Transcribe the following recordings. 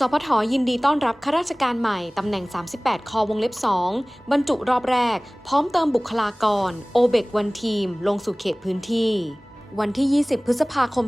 สพทยินดีต้อนรับข้าราชการใหม่ ตำแหน่ง 38 คอวงเล็บ 2 บรรจุรอบแรก พร้อมเติมบุคลากร โอเบกวันทีม ลงสู่เขตพื้นที่ วันที่ 20 พฤษภาคม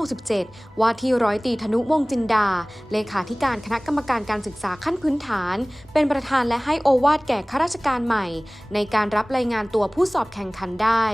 2567 ว่าที่ร้อยตีธนุวงจินดา เลขาธิการคณะกรรมการการศึกษาขั้นพื้นฐาน เป็นประธานและให้โอวาดแก่ข้าราชการใหม่ ในการรับรายงานตัวผู้สอบแข่งขันได้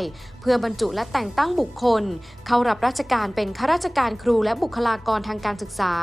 เพื่อบรรจุและแต่งตั้งบุคคล เข้ารับราชการเป็นข้าราชการครูและบุคลากรทางการศึกษา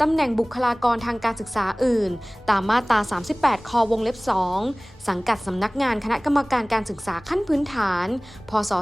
ตำแหน่งบุคลากรทางการศึกษาอื่น ตามมาตรา 38 คอวงเล็บ 2 สังกัดสำนักงานคณะกรรมการการศึกษาขั้นพื้นฐาน พศ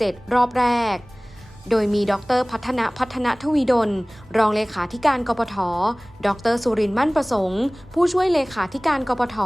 2567รอบแรก โดยมีดรพัฒนพัฒนทวีดล รองเลขาธิการกปท ดรสุรินทร์มั่นประสงค์ ผู้ช่วยเลขาธิการกปท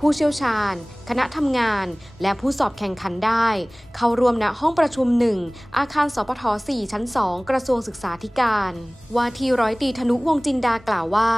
ผู้เชี่ยวชาญ คณะทำงาน และผู้สอบแข่งขันได้ เข้าร่วมณห้องประชุม 1 อาคารสปท 4 ชั้น 2 กระทรวงศึกษาธิการ ว่าที่ร้อยตีธนุวงจินดากล่าวว่า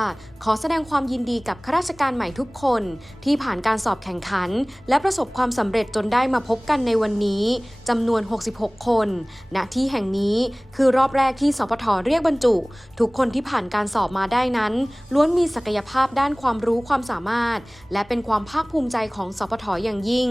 ขอแสดงความยินดีกับข้าราชการใหม่ทุกคน ที่ผ่านการสอบแข่งขัน และประสบความสำเร็จจนได้มาพบกันในวันนี้จำนวน 66 คน ณที่แห่งนี้ คือรอบแรกที่สปทเรียกบรรจุ ทุกคนที่ผ่านการสอบมาได้นั้น ล้วนมีศักยภาพด้านความรู้ความสามารถ และเป็นความภาคภูมิใจของสปทอย่างยิ่ง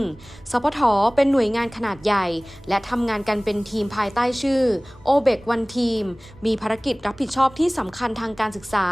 สปทเป็นหน่วยงานขนาดใหญ่ และทำงานกันเป็นทีมภายใต้ชื่อ o b e c One Team มีภารกิจรับผิดชอบที่สำคัญทางการศึกษา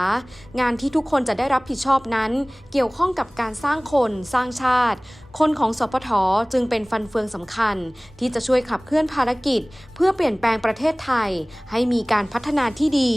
งานที่ทุกคนจะได้รับผิดชอบนั้น เกี่ยวข้องกับการสร้างคนสร้างชาติ คนของสปทจึงเป็นฟันเฟืองสำคัญ ที่จะช่วยขับเคลื่อนภารกิจ เพื่อเปลี่ยนแปลงประเทศไทย ให้มีการพัฒนาที่ดี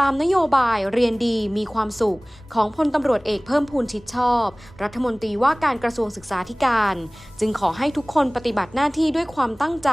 ตามนโยบายเรียนดีมีความสุข ของพลตำรวจเอกเพิ่มพูนชิดชอบ รัฐมนตรีว่าการกระทรวงศึกษาธิการ จึงขอให้ทุกคนปฏิบัติหน้าที่ด้วยความตั้งใจ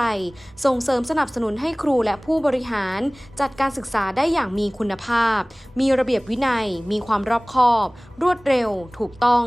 ส่งเสริมสนับสนุนให้ครูและผู้บริหาร จัดการศึกษาได้อย่างมีคุณภาพ มีระเบียบวินัย มีความรอบคอบ รวดเร็ว ถูกต้อง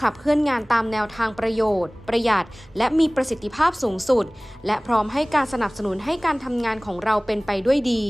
ขับเคลื่อนงานตามแนวทางประโยชน์ ประหยัด และมีประสิทธิภาพสูงสุด และพร้อมให้การสนับสนุนให้การทำงานของเราเป็นไปด้วยดี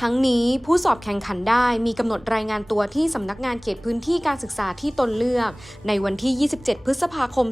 ทั้งนี้ผู้สอบแข่งขันได้มีกำหนดรายงานตัวที่สำนักงานเขตพื้นที่การศึกษาที่ตนเลือก ในวันที่ 27 พฤษภาคม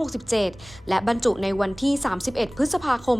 2567 และบรรจุในวันที่ 31 พฤษภาคม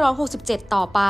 2567 ต่อไป